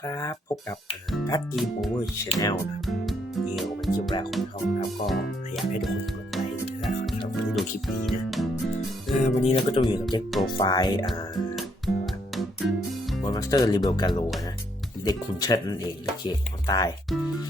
ครับ พบกับกัดกีโอเวอร์ชาแนลนะนี่ก็เป็นคลิปแรกของเรานะครับก็อยากให้ทุกคนกดไลค์และขอสำหรับคนที่ดูคลิปนี้นะวันนี้เราก็จะอยู่กับเด็กโปรไฟล์อ่าบอลมาสเตอร์รีเบลกาโลนะเด็กคุณเชิดนั่นเองโอเคคนใต้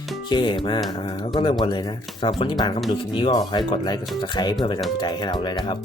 โอเคมาอ่าแล้วก็เริ่มกันเลยนะสำหรับคนที่ผ่านเข้ามาดูคลิปนี้ก็ขอให้กดไลค์กดซับสไครต์เพื่อเป็นกำลังใจให้เราเลยนะครับ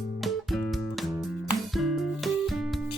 โอเค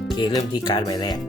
โอเคเริ่มที่การใบแรก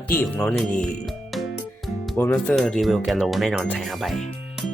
บัตตี้ของเราเนี่ยนี่โบนัสเตอร์รีวิวแกโลแน่นอนใช้ห้าใบ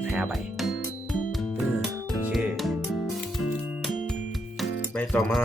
ใช้ห้าใบเออโอเคใบต่อมา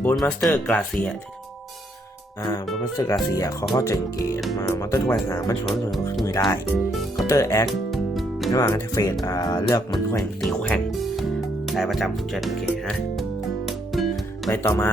โบนมาสเตอร์กราเซียอ่าโบนมาสเตอร์กราเซียขอเข้าใจเกตมามาเตอร์ทวายสนามมันชนตัวขึ้นมือได้เคาน์เตอร์แอคระหว่างการเฟสอ่าเลือกมันแข่งตีคู่แข่งได้ประจำทุกเจ็ดโอเคฮะใบต่อมา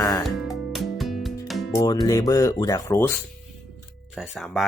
โบนเลเบอร์อูดาครูสใส่สามใบ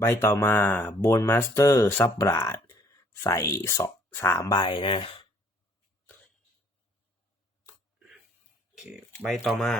ใบต่อมาโบนมาสเตอร์ซับบราดใส่สองสามใบนะใบต่อมา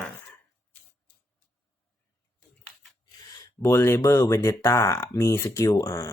โบนเลเบอร์เวนเดต้ามีสกิลอ่า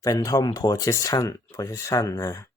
แฟนทอมโพเชชั่นโพเชชั่นนะ อ่า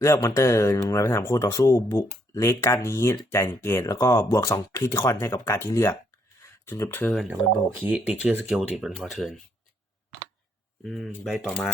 เลือกมอนเตอร์หนึ่งร้อยสามคู่ต่อสู้บุเลกการนี้จ่ายหนึ่งเกตแล้วก็บวกสองคริติคอนให้กับการที่เลือก จนจบเทิร์นเอาไว้บอกคีติดชื่อสกิลติดบนพอเทิร์นอืมใบต่อมา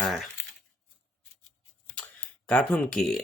การ์ดเพิ่มเกต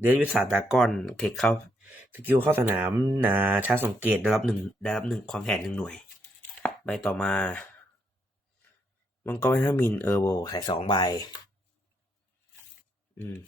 เดนวิสาดากอนเทคเข้าสกิลเข้าสนามนาชาร์จสองเกตได้รับหนึ่งได้รับหนึ่งความแข็งหนึ่งหน่วย ใบต่อมา มังกรวิทามินเออร์โบใส่สองใบ อืม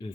อืม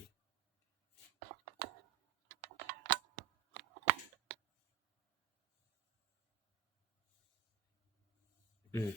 อืม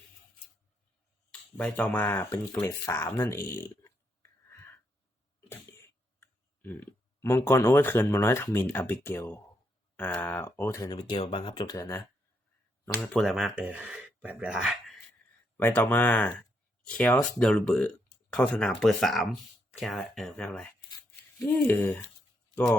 ใบต่อมาเป็นเกรดสามนั่นเองอืมมังกรโอเวอร์เทิร์นมาน้อยทมินอบิเกล อ่า โอเวอร์เทิร์นอบิเกลบังคับจบเทิร์นนะ น้องพูดอะไรมากเลยแบบเวลาไปต่อมา Chaos d e l i b e r เข้าสนามเปิดสามแค่เออไม่อะไรเออก็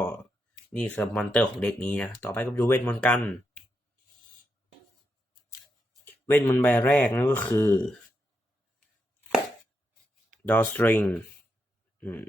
นี่คือมอนเตอร์ของเด็กนี้นะ ต่อไปก็ดูเวทมนต์กัน เวทมนต์ใบแรกนั่นก็คือดอสตริงอืม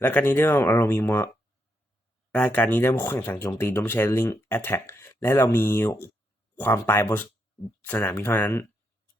แล้วการนี้ได้เรามีมอรายการนี้ได้มาแข่งขันโจมตีโดยไม่ใช้ลิงแอตแทกและเรามี ความตายบนสนามนี้เท่านั้น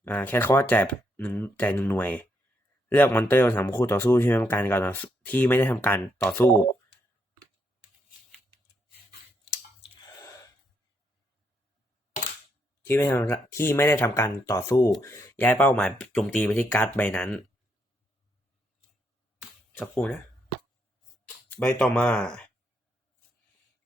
อ่า แค่เขาว่าจ่ายหนึ่งจ่ายหนึ่งหน่วย เลือกมอนเตอร์สามคู่ต่อสู้ที่ไม่ทำการการที่ไม่ได้ทำการต่อสู้ ที่ไม่ทำที่ไม่ได้ทำการต่อสู้ ย้ายเป้าหมายโจมตีไปที่การ์ดใบนั้นสักครู่นะ ใบต่อมา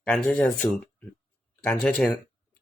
การเชื้อเชิญสู่การเชื้อเชิญ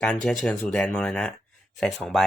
การเชื้อเชิญสู่แดนมรณะ ใส่สองใบ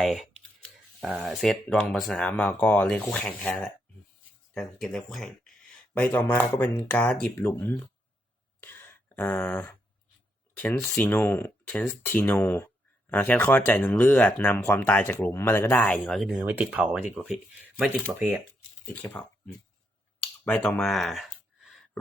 เซตดวงบนสนามมาก็เล่นคู่แข่งแทนแหละแต่สังเกตเลยคู่แข่ง ใบต่อมาก็เป็นการ์ดหยิบหลุมเชนซิโนเชนติโนแค่ข้อใจหนึ่งเลือดนำความตายจากหลุมอะไรก็ได้อย่างน้อยก็เนื้อไม่ติดเผาไม่ติดประเภทไม่ติดประเภทติดแค่เผาใบต่อมา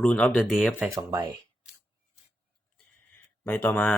Rune of the Dead ใส่สองใบ ใบต่อมา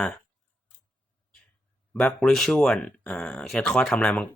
Back Ritual อ่าแค่ข้อทำลายมัง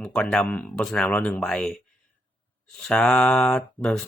มังกรดำบนสนามเราหนึ่งใบ ชาร์จ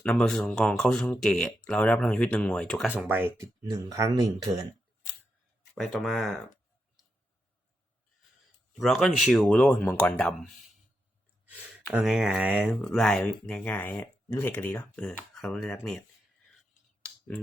นำเบอร์สองกองเข้าช่องเกต เราได้พลังชีวิตหนึ่งหน่วยจกกาสองใบติดหนึ่งครั้งหนึ่งเทินใบต่อมา Dragon Shield โล่หินมังกรดำเออง่ายๆลายง่ายๆรู้เทคกันดีเนาะเออเขาเล่นรียกเน็ต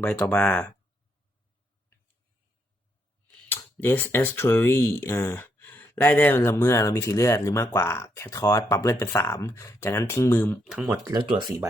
ใบต่อมา Death Estuary เออ ไล่ได้ละเมื่อเรามีสีเลือดหรือมากกว่าแคทคอสปรับเลือดเป็นสามจากนั้นทิ้งมือทั้งหมดแล้วจวดสี่ใบ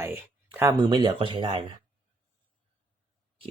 ถ้ามือไม่เหลือก็ใช้ได้นะโอเค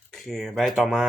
โอเคใบต่อมา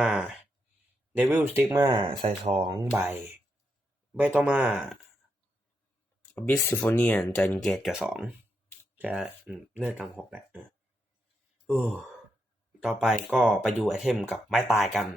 Devil Stigma ใส่สองใบ ใบต่อมาบิสซิโฟเนียนจะเกตกับสอง จะเลือกตามหกแหละอะโอ้ต่อไปก็ไปดูไอเทมกับไม้ตายกัน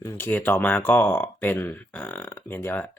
โอเค ต่อมาก็เป็นอ่าเมนเดียวแหละ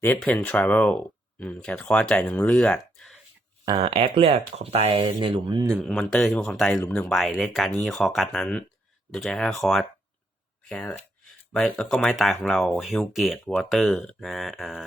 เรดเพนทราเวลอืมแคทคอจ่ายหนึ่งเลือดอ่าแอคเลือกความตายในหลุมหนึ่งมอนเตอร์ที่มีความตายหลุมหนึ่งใบเลดการนี้คอการนั้นเดี๋ยวจะให้คอร์สแค่นั้นแหละใบแล้วก็ไม้ตายของเราเฮลเกตวอเตอร์นะอ่า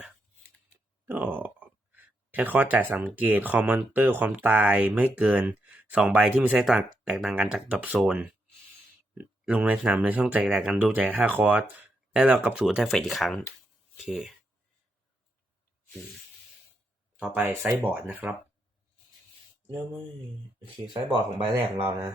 แค่คอจ่ายสามเกตคอมมอนเตอร์ความตายไม่เกินสองใบที่มีไซส์ต่างแตกต่างกันจากดับโซน ลงในสนามในช่องแตกต่างกันดูจากค่าคอร์สและเรากลับสู่แทฟเฟตอีกครั้ง โอเค ต่อไปไซส์บอร์ดนะครับเริ่มไม่โอเคไซส์บอร์ดของใบแรกของเรานะ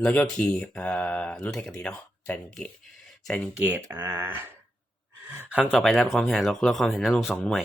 แล้วยอดทีอ่อรู้เทคกันดีเนาะใจนเกตใจนเกตอ่า ครั้งต่อไปรับความเห็นลดลดความเห็นนั้ลงสองหน่วย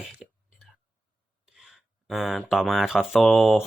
อ่าต่อมาถอดโซ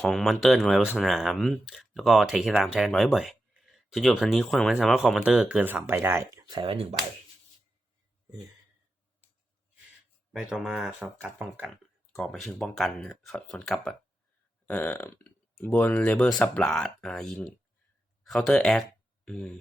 ของมอนเตอร์หน่วยสนาม แล้วก็เทคที่ตามใช้กันบ่อยๆจุดจบทันนี้คนไม่สามารถคอมมอนเตอร์เกินสามใบได้ ใส่ไว้หนึ่งใบอืมใบต่อมาสำหรับการป้องกันก็ไม่เชิงป้องกันส่วนกลับอะเอ่อบนเลเบอร์ซับหลาดอ่ายิงเคาน์เตอร์แอคอืม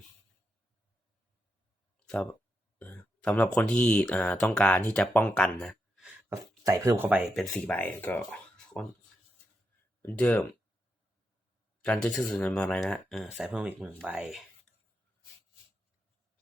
สับ สำหรับคนที่อ่าต้องการที่จะป้องกันนะใส่เพิ่มเข้าไปเป็นสี่ใบก็เหมือนเดิม การจะชื่อสุดในอะไรนะอใส่เพิ่มอีกหนึ่งใบ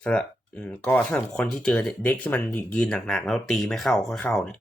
สำหรับอืมก็ถ้าสำหรับคนที่เจอเด็กที่มันยืนหนักๆแล้วตีไม่เข้าก็เข้าเนี่ย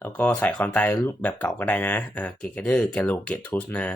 แล้วก็ใส่ความตายรูปแบบเก่าก็ได้นะอ่าเกตกเดอร์แกโลเกตทุสนะ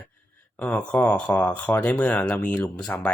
ก็ข้อคอคอได้เมื่อเรามีหลุมสามใบ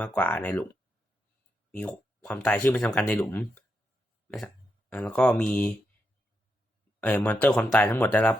มากกว่าในหลุม มีความตายชื่อไม่ทำกันในหลุม แล้วก็มีเอ่อมอนเตอร์ความตายทั้งหมดได้รับ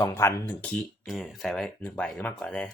สองพันหนึ่งคิเออใส่ไว้หนึ่งใบหรือมากกว่าได้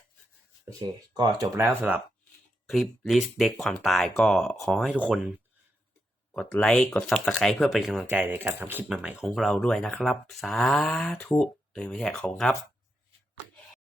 โอเค ก็จบแล้วสำหรับคลิปลิสต์เด็กความตายก็ขอให้ทุกคนกดไลค์กดซับสไคร b ์เพื่อเป็นกำลังใจในการทำคลิปใหม่ๆของเราด้วยนะครับ สาธุเอ้ยไม่ใช่ของครับ